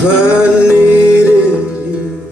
If I needed you,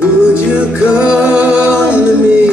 would you come to me?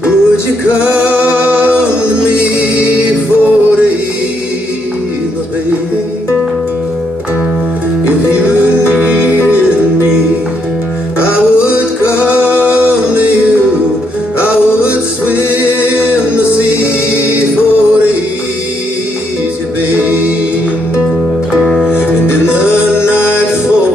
Would you come?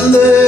and they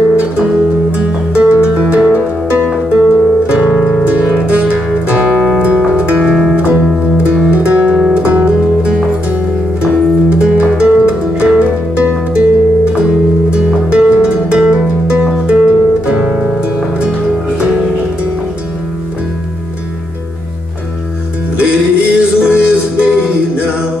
now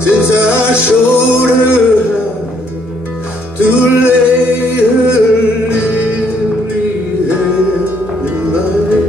since I showed her how to lay her lily head in mine.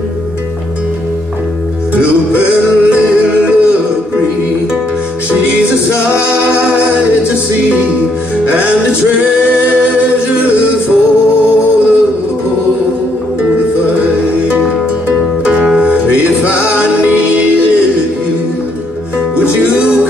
And little green, she's a sight to see and a treasure you,